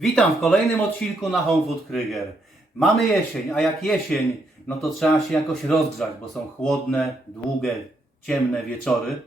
Witam w kolejnym odcinku na Home Food Krüger. Mamy jesień, a jak jesień, no to trzeba się jakoś rozgrzać, bo są chłodne, długie, ciemne wieczory.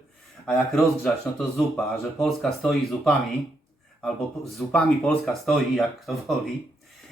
A jak rozgrzać, no to zupa, a że Polska stoi zupami, albo zupami Polska stoi, jak kto woli,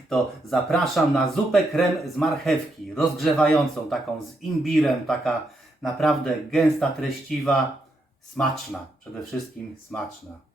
to zapraszam na zupę krem z marchewki, rozgrzewającą, taką z imbirem, taka naprawdę gęsta, treściwa, smaczna, przede wszystkim smaczna.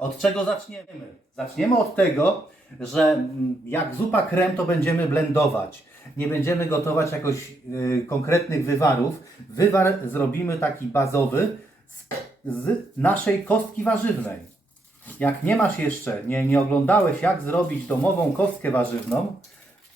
Od czego zaczniemy? Zaczniemy od tego, że mm, jak zupa krem, to będziemy blendować. Nie będziemy gotować jakoś y, konkretnych wywarów. Wywar zrobimy taki bazowy z, z naszej kostki warzywnej. Jak nie masz jeszcze, nie, nie oglądałeś jak zrobić domową kostkę warzywną,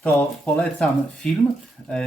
to polecam film. E,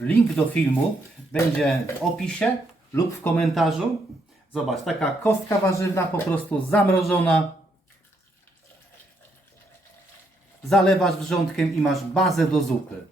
Link do filmu będzie w opisie lub w komentarzu. Zobacz, taka kostka warzywna po prostu zamrożona. Zalewasz wrzątkiem i masz bazę do zupy.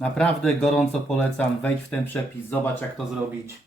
Naprawdę gorąco polecam. Wejdź w ten przepis, zobacz jak to zrobić.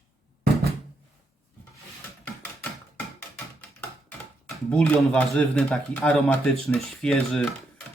Bulion warzywny, taki aromatyczny, świeży,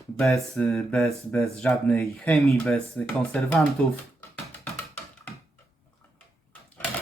bez, bez, bez żadnej chemii, bez konserwantów.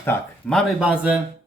Tak, mamy bazę.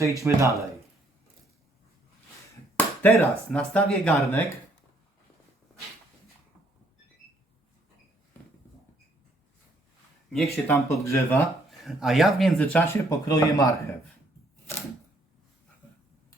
Przejdźmy dalej. Teraz nastawię garnek. Niech się tam podgrzewa, a ja w międzyczasie pokroję marchew.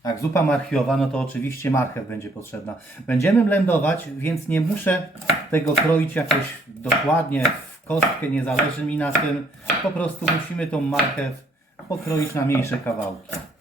Jak zupa marchwiowa, no to oczywiście marchew będzie potrzebna. Będziemy blendować, więc nie muszę tego kroić jakoś dokładnie w kostkę, nie zależy mi na tym. Po prostu musimy tą marchew pokroić na mniejsze kawałki.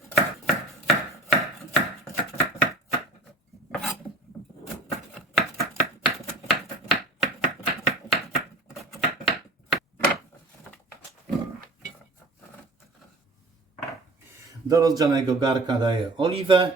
Do rozgrzanego garka daję oliwę.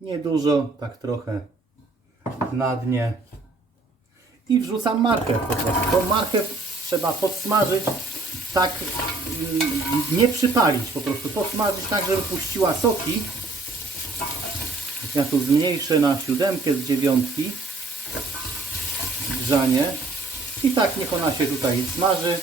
Niedużo, tak trochę na dnie. I wrzucam marchew po prostu. Tą marchew trzeba podsmażyć, tak mm, nie przypalić po prostu. Podsmażyć tak, żeby puściła soki. Ja tu zmniejszę na siódemkę z dziewiątki grzanie. I tak niech ona się tutaj smaży,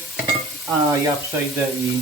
a ja przejdę i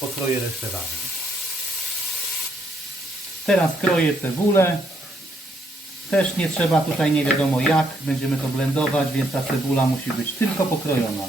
pokroję resztę warzyw. Teraz kroję cebulę. Też nie trzeba tutaj nie wiadomo jak. Będziemy to blendować, więc ta cebula musi być tylko pokrojona.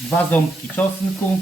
Dwa ząbki czosnku.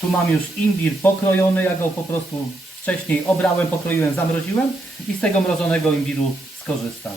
Tu mam już imbir pokrojony, ja go po prostu wcześniej obrałem, pokroiłem, zamroziłem i z tego mrożonego imbiru skorzystam.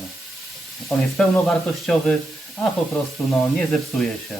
On jest pełnowartościowy, a po prostu no, nie zepsuje się.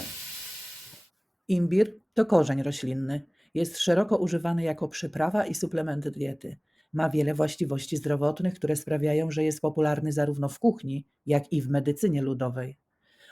Imbir to korzeń roślinny. Jest szeroko używany jako przyprawa i suplement diety. Ma wiele właściwości zdrowotnych, które sprawiają, że jest popularny zarówno w kuchni, jak i w medycynie ludowej.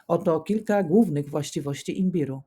Oto kilka głównych właściwości imbiru.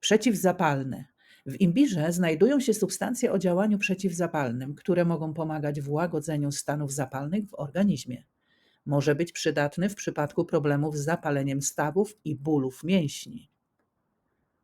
Przeciwzapalny. W imbirze znajdują się substancje o działaniu przeciwzapalnym, które mogą pomagać w łagodzeniu stanów zapalnych w organizmie. Może być przydatny w przypadku problemów z zapaleniem stawów i bólów mięśni.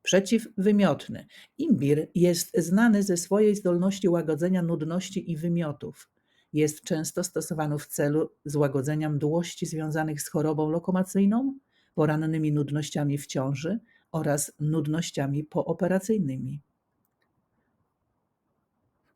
Przeciwwymiotny. Imbir jest znany ze swojej zdolności łagodzenia nudności i wymiotów. Jest często stosowany w celu złagodzenia mdłości związanych z chorobą lokomacyjną, porannymi nudnościami w ciąży oraz nudnościami pooperacyjnymi.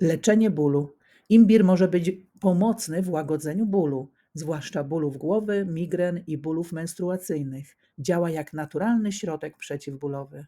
Leczenie bólu. Imbir może być pomocny w łagodzeniu bólu, zwłaszcza bólów głowy, migren i bólów menstruacyjnych. Działa jak naturalny środek przeciwbólowy.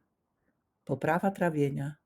Poprawa trawienia.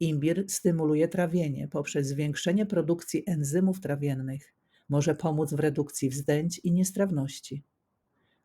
Imbir stymuluje trawienie poprzez zwiększenie produkcji enzymów trawiennych. Może pomóc w redukcji wzdęć i niestrawności.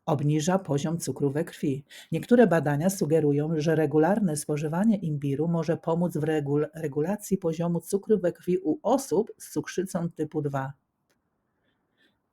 Obniża poziom cukru we krwi. Niektóre badania sugerują, że regularne spożywanie imbiru może pomóc w regul- regulacji poziomu cukru we krwi u osób z cukrzycą typu 2.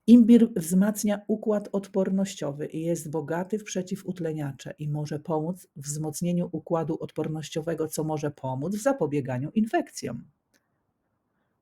Imbir wzmacnia układ odpornościowy i jest bogaty w przeciwutleniacze i może pomóc w wzmocnieniu układu odpornościowego, co może pomóc w zapobieganiu infekcjom.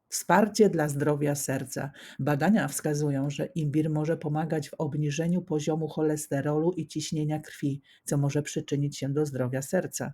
Wsparcie dla zdrowia serca. Badania wskazują, że imbir może pomagać w obniżeniu poziomu cholesterolu i ciśnienia krwi, co może przyczynić się do zdrowia serca.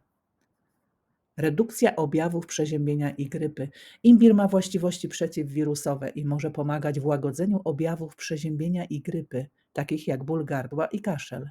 Redukcja objawów przeziębienia i grypy. Imbir ma właściwości przeciwwirusowe i może pomagać w łagodzeniu objawów przeziębienia i grypy, takich jak ból gardła i kaszel.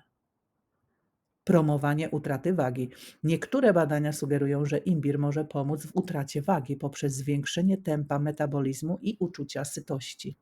Promowanie utraty wagi. Niektóre badania sugerują, że imbir może pomóc w utracie wagi poprzez zwiększenie tempa metabolizmu i uczucia sytości.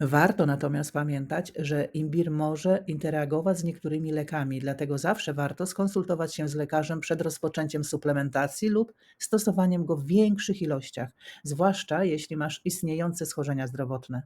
Warto natomiast pamiętać, że imbir może interagować z niektórymi lekami, dlatego zawsze warto skonsultować się z lekarzem przed rozpoczęciem suplementacji lub stosowaniem go w większych ilościach, zwłaszcza jeśli masz istniejące schorzenia zdrowotne.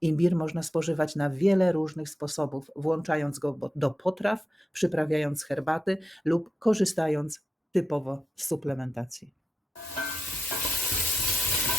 Imbir można spożywać na wiele różnych sposobów, włączając go do potraw, przyprawiając herbaty lub korzystając typowo z suplementacji.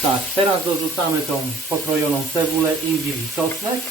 Tak, teraz dorzucamy tą pokrojoną cebulę, imbir i czosnek.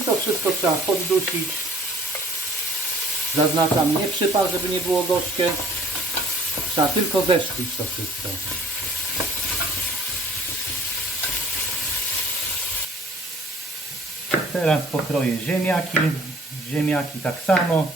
I to wszystko trzeba poddusić. Zaznaczam, nie przypal, żeby nie było gorzkie. Trzeba tylko zeszklić to wszystko. Teraz pokroję ziemniaki. Ziemniaki tak samo.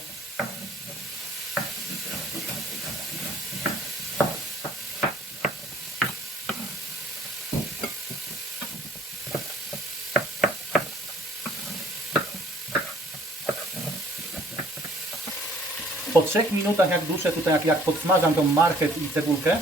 Po trzech minutach, jak duszę tutaj, jak, jak podsmażam tą marchew i cebulkę,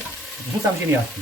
wrzucam ziemniaki.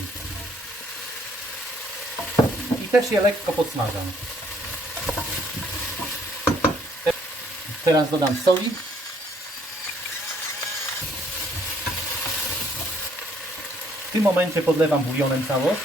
I też je lekko podsmażam. Teraz dodam soli. W tym momencie podlewam bulionem całość.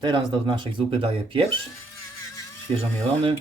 Teraz do naszej zupy daję pieprz świeżo mielony.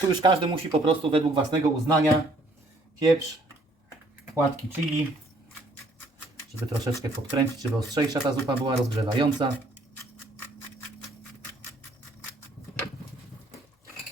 Tu już każdy musi po prostu według własnego uznania pieprz, płatki chili, żeby troszeczkę podkręcić, żeby ostrzejsza ta zupa była rozgrzewająca.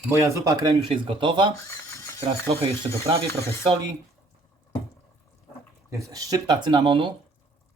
Moja zupa krem już jest gotowa. Teraz trochę jeszcze doprawię, trochę soli. Jest szczypta cynamonu,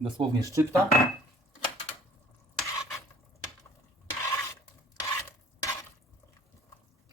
dosłownie szczypta.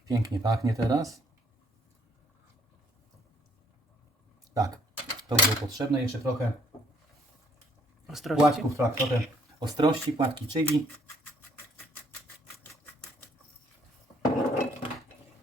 Pięknie pachnie teraz. Tak, to było potrzebne. Jeszcze trochę Ostrości. płatków, tak, trochę ostrości, płatki chili.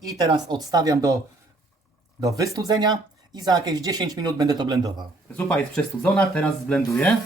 I teraz odstawiam do, do wystudzenia i za jakieś 10 minut będę to blendował. Zupa jest przestudzona, teraz zblenduję.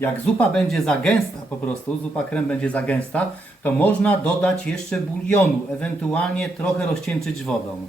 Jak zupa będzie za gęsta po prostu, zupa krem będzie za gęsta, to można dodać jeszcze bulionu, ewentualnie trochę rozcieńczyć wodą.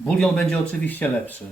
Bulion będzie oczywiście lepszy.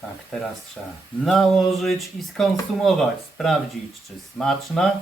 Tak, teraz trzeba nałożyć i skonsumować, sprawdzić czy smaczna.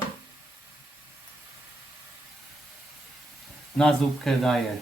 Na zupkę daję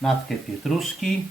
natkę pietruszki.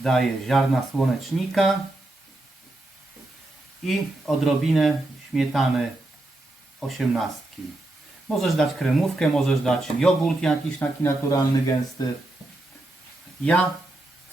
Daję ziarna słonecznika i odrobinę śmietany osiemnastki. Możesz dać kremówkę, możesz dać jogurt jakiś taki naturalny, gęsty. Ja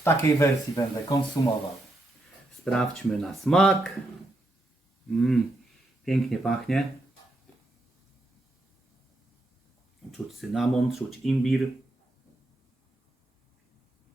w takiej wersji będę konsumował. Sprawdźmy na smak. Mm, pięknie pachnie. Czuć cynamon, czuć imbir.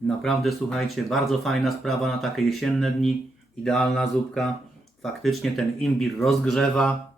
Naprawdę słuchajcie, bardzo fajna sprawa na takie jesienne dni. Idealna zupka. Faktycznie ten imbir rozgrzewa.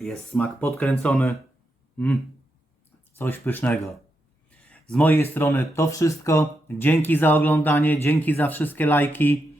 Jest smak podkręcony. Mm, coś pysznego. Z mojej strony to wszystko. Dzięki za oglądanie, dzięki za wszystkie lajki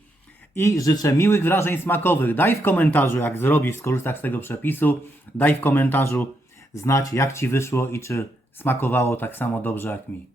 i życzę miłych wrażeń smakowych. Daj w komentarzu, jak zrobisz, skorzystasz z tego przepisu. Daj w komentarzu znać, jak Ci wyszło i czy smakowało tak samo dobrze jak mi.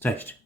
Cześć!